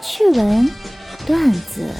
趣闻、段子、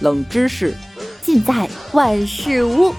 冷知识，尽在万事屋。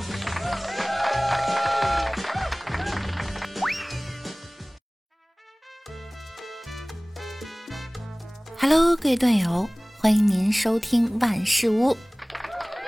Hello，各位段友，欢迎您收听万事屋。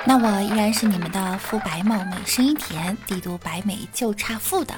那我依然是你们的肤白貌美、声音甜、帝都白美就差富的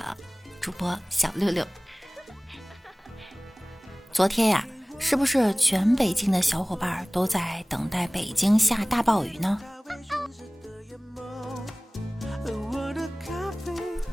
主播小六六。昨天呀。是不是全北京的小伙伴都在等待北京下大暴雨呢？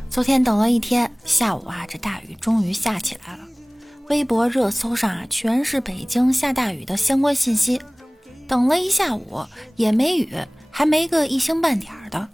昨天等了一天，下午啊，这大雨终于下起来了。微博热搜上啊，全是北京下大雨的相关信息。等了一下午也没雨，还没个一星半点的。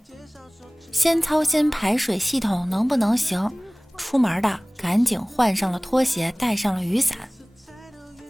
先操心排水系统能不能行，出门的赶紧换上了拖鞋，带上了雨伞。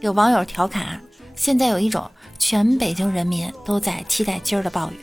有网友调侃啊：“现在有一种全北京人民都在期待今儿的暴雨，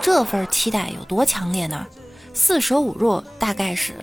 这份期待有多强烈呢？四舍五入，大概是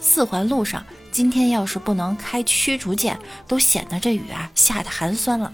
四环路上今天要是不能开驱逐舰，都显得这雨啊下的寒酸了。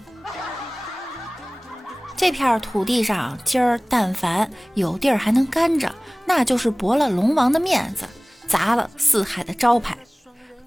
这片土地上今儿但凡有地儿还能干着，那就是驳了龙王的面子，砸了四海的招牌。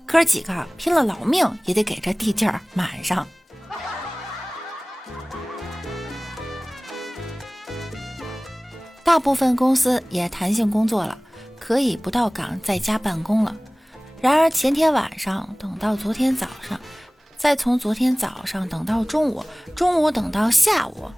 哥几个拼了老命也得给这地界儿满上。”大部分公司也弹性工作了，可以不到岗在家办公了。然而前天晚上等到昨天早上，再从昨天早上等到中午，中午等到下午，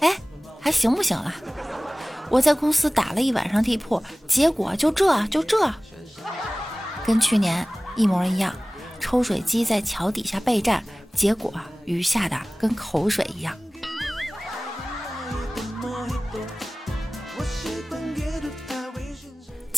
哎，还行不行了？我在公司打了一晚上地铺，结果就这就这，跟去年一模一样。抽水机在桥底下备战，结果雨下的跟口水一样。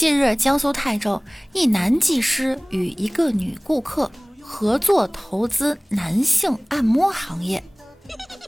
近日，江苏泰州一男技师与一个女顾客合作投资男性按摩行业，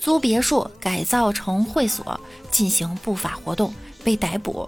租别墅改造成会所进行不法活动，被逮捕。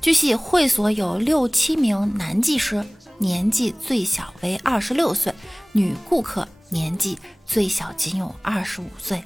据悉，会所有六七名男技师，年纪最小为二十六岁，女顾客年纪最小仅有二十五岁。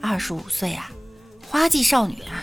二十五岁啊，花季少女啊！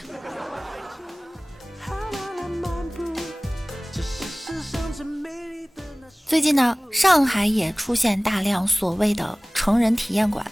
最近呢，上海也出现大量所谓的成人体验馆。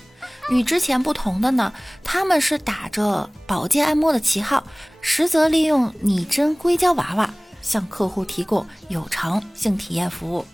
与之前不同的呢，他们是打着保健按摩的旗号，实则利用拟真硅胶娃娃向客户提供有偿性体验服务，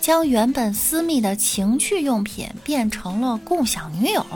将原本私密的情趣用品变成了共享女友，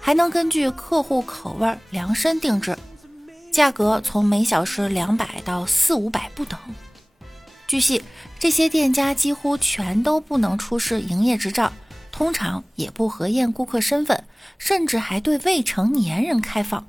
还能根据客户口味量身定制，价格从每小时两百到四五百不等。据悉，这些店家几乎全都不能出示营业执照，通常也不核验顾客身份，甚至还对未成年人开放。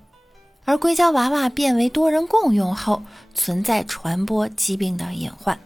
而硅胶娃娃变为多人共用后，存在传播疾病的隐患。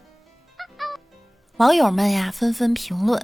网友们呀，纷纷评论：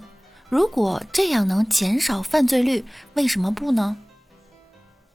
如果这样能减少犯罪率，为什么不呢？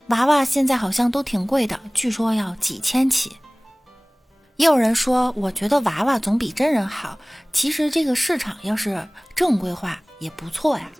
娃娃现在好像都挺贵的，据说要几千起。也有人说，我觉得娃娃总比真人好。其实这个市场要是正规化也不错呀，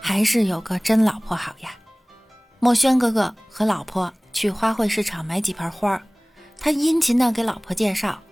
还是有个真老婆好呀。墨轩哥哥和老婆去花卉市场买几盆花，他殷勤的给老婆介绍：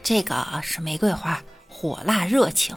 这个是玫瑰花，火辣热情；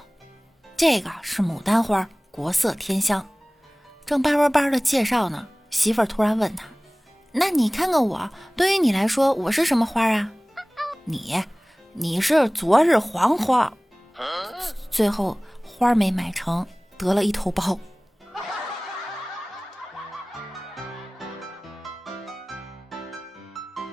这个是牡丹花，国色天香。正叭叭叭的介绍呢，媳妇儿突然问他。那你看看我，对于你来说，我是什么花啊？你，你是昨日黄花。最后花没买成，得了一头包。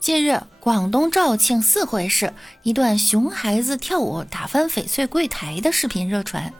近日，广东肇庆四惠市一段熊孩子跳舞打翻翡翠柜台的视频热传。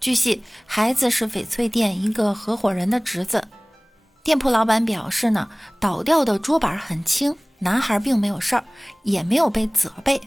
据悉，孩子是翡翠店一个合伙人的侄子。店铺老板表示呢，倒掉的桌板很轻，男孩并没有事儿，也没有被责备。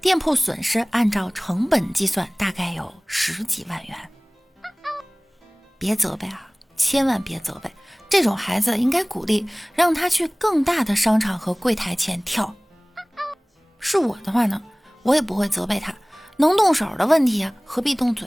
店铺损失按照成本计算，大概有十几万元。别责备啊，千万别责备！这种孩子应该鼓励，让他去更大的商场和柜台前跳。是我的话呢，我也不会责备他，能动手的问题何必动嘴？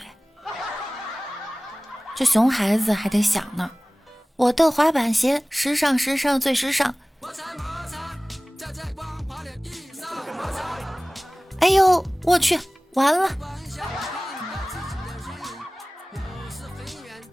这熊孩子还得想呢，我的滑板鞋时尚时尚最时尚。哎呦，我去，完了！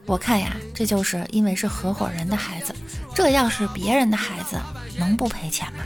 我看呀，这就是因为是合伙人的孩子，这要是别人的孩子，能不赔钱吗？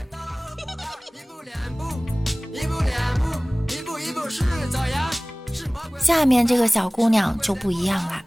下面这个小姑娘就不一样了，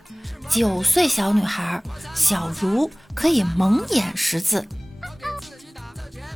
九岁小女孩小茹可以蒙眼识字。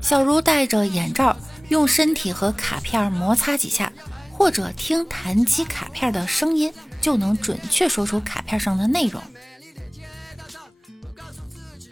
小茹戴着眼罩，用身体和卡片摩擦几下，或者听弹击卡片的声音，就能准确说出卡片上的内容。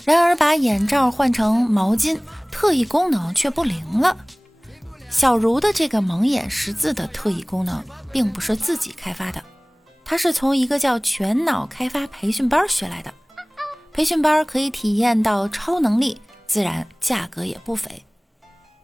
然而，把眼罩换成毛巾，特异功能却不灵了。小茹的这个蒙眼识字的特异功能，并不是自己开发的，他是从一个叫全脑开发培训班学来的。培训班可以体验到超能力，自然价格也不菲。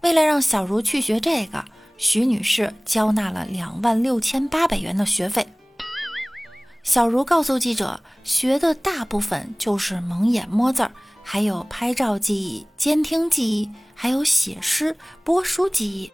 为了让小茹去学这个，徐女士交纳了两万六千八百元的学费。小茹告诉记者，学的大部分就是蒙眼摸字儿，还有拍照记忆、监听记忆，还有写诗、播书记忆。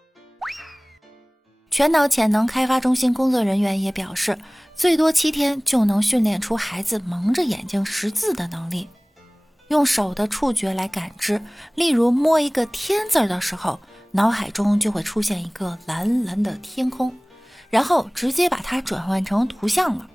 全脑潜能开发中心工作人员也表示，最多七天就能训练出孩子蒙着眼睛识字的能力。用手的触觉来感知，例如摸一个“天”字的时候，脑海中就会出现一个蓝蓝的天空，然后直接把它转换成图像了。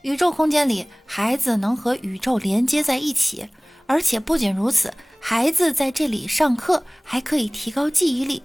宇宙空间里，孩子能和宇宙连接在一起，而且不仅如此，孩子在这里上课还可以提高记忆力。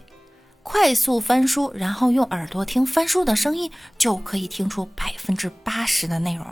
快速翻书，然后用耳朵听翻书的声音，就可以听出百分之八十的内容，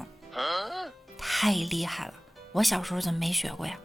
太厉害了！我小时候怎么没学过呀？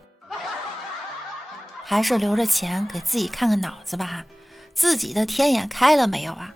还是留着钱给自己看看脑子吧，自己的天眼开了没有啊？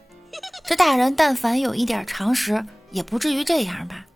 这大人但凡有一点常识，也不至于这样吧？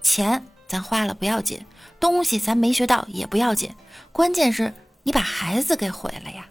钱咱花了不要紧，东西咱没学到也不要紧，关键是你把孩子给毁了呀！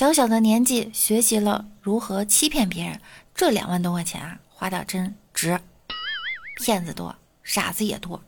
小小的年纪学习了如何欺骗别人，这两万多块钱啊，花的真值。骗子多，傻子也多。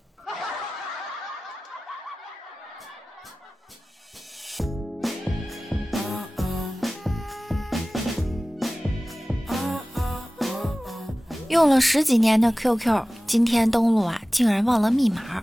用了十几年的 QQ，今天登录啊，竟然忘了密码，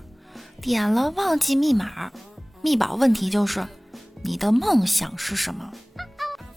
点了忘记密码，密保问题就是你的梦想是什么？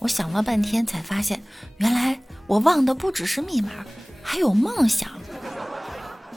我想了半天，才发现原来我忘的不只是密码，还有梦想。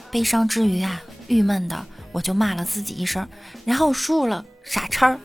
悲伤之余啊，郁闷的我就骂了自己一声，然后输入了傻叉，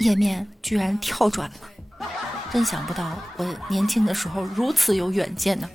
页面居然跳转了。真想不到我年轻的时候如此有远见呢。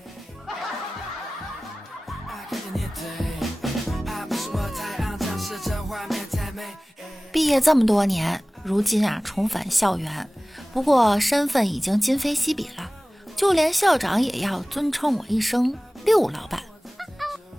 毕业这么多年，如今啊重返校园。不过身份已经今非昔比了，就连校长也要尊称我一声六老板。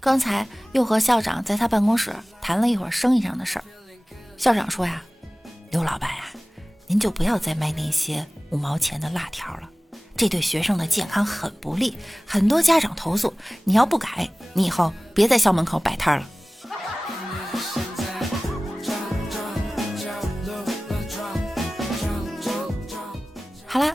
刚才又和校长在他办公室谈了一会儿生意上的事儿，校长说呀：“刘老板呀，您就不要再卖那些五毛钱的辣条了，这对学生的健康很不利，很多家长投诉。你要不改，你以后别在校门口摆摊了。”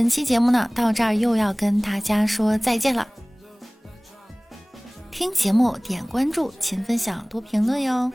本期节目呢到这儿又要跟大家说再见了。听节目点关注，勤分享，多评论哟。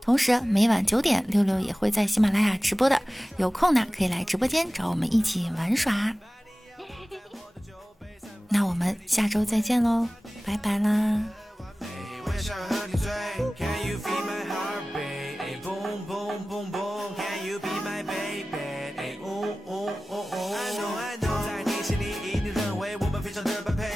同时每晚九点，六六也会在喜马拉雅直播的，有空呢可以来直播间找我们一起玩耍。那我们下周再见喽，拜拜啦。